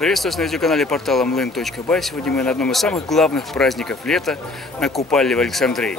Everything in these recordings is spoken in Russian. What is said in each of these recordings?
Приветствую вас на видеоканале портала mlin.by. Сегодня мы на одном из самых главных праздников лета на Купале в Александрии.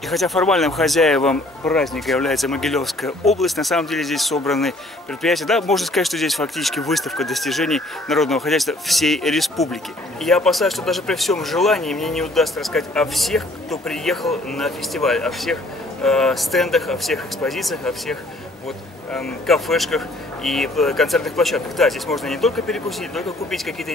И хотя формальным хозяевом праздника является Могилевская область, на самом деле здесь собраны предприятия. Да, можно сказать, что здесь фактически выставка достижений народного хозяйства всей республики. Я опасаюсь, что даже при всем желании мне не удастся рассказать о всех, кто приехал на фестиваль, о всех э, стендах, о всех экспозициях, о всех вот, эм, кафешках и концертных площадках. Да, здесь можно не только перекусить, не только купить какие-то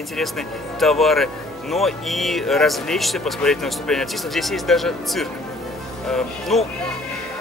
интересные товары, но и развлечься, посмотреть на выступление артистов. Здесь есть даже цирк. Э, ну,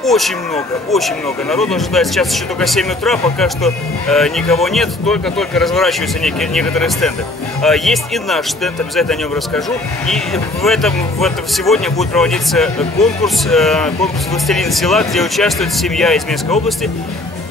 очень много, очень много народу ожидает. Сейчас еще только 7 утра, пока что э, никого нет, только-только разворачиваются некие, некоторые стенды. Э, есть и наш стенд, обязательно о нем расскажу. И в этом, в этом сегодня будет проводиться конкурс, э, конкурс «Властелин села», где участвует семья из Минской области.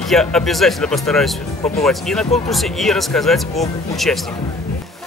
Я обязательно постараюсь побывать и на конкурсе, и рассказать об участниках.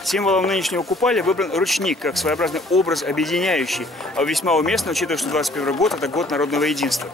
Символом нынешнего купали выбран ручник, как своеобразный образ объединяющий, а весьма уместно, учитывая, что 21 год – это год народного единства.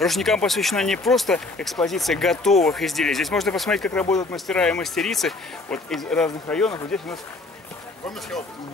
Ручникам посвящена не просто экспозиция готовых изделий. Здесь можно посмотреть, как работают мастера и мастерицы вот из разных районов. Вот здесь у нас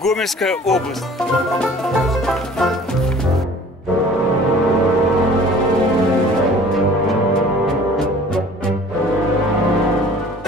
Гомельская область.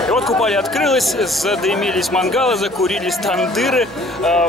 И вот купали открылась, задымились мангалы, закурились тандыры.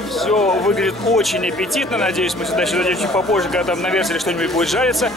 Все выглядит очень аппетитно. Надеюсь, мы сюда еще зайдем чуть попозже, когда там на версии что-нибудь будет жариться.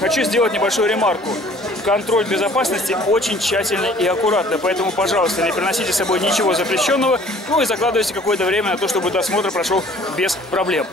Хочу сделать небольшую ремарку контроль безопасности очень тщательный и аккуратный. Поэтому, пожалуйста, не приносите с собой ничего запрещенного, ну и закладывайте какое-то время на то, чтобы досмотр прошел без проблем.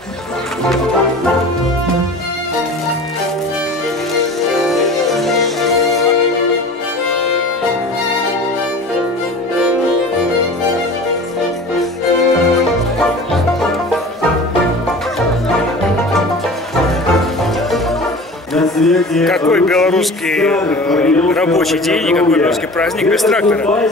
Какой белорусский э, рабочий день и какой белорусский праздник без трактора.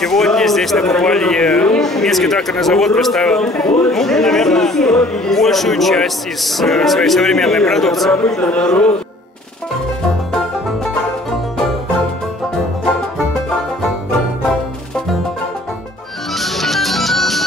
Сегодня здесь на Купалье Минский тракторный завод представил, ну, наверное, большую часть из э, своей современной продукции.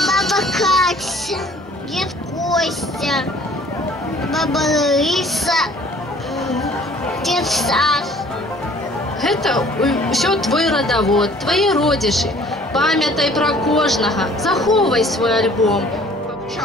Баба Катя, дед Костя, баба Лариса, Саш. Гэта ўсё твой радавод, твае родзішы. Памятай пра кожнага, захоўвай свой альбом.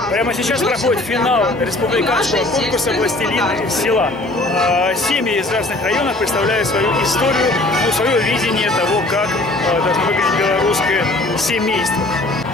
Прямо сейчас проходит финал республиканского конкурса «Властелин села». А, Семьи из разных районов представляют свою историю, ну, свое видение того, как а, должно выглядеть белорусское семейство.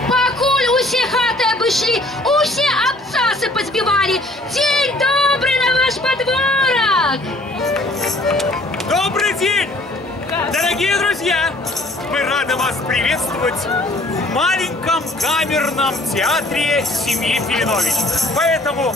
Пакуль усе хаты обышлі, усе абцасы позбивали. День добрый на ваш подворок! Добрый день, дорогие друзья! Мы рады вас приветствовать в маленьком камерном театре семьи Филинович. Поэтому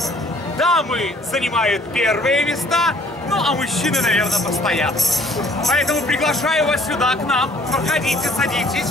дамы занимают первые места, ну а мужчины, наверное, постоят. Поэтому приглашаю вас сюда, к нам. Проходите, садитесь.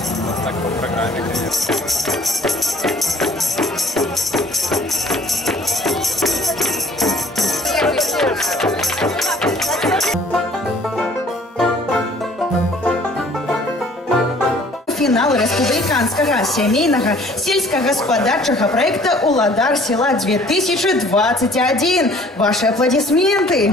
Рэспубліканскага сямейнага сельскагаспадарчага проекта «Уладар села 2021». Ваши аплодисменты.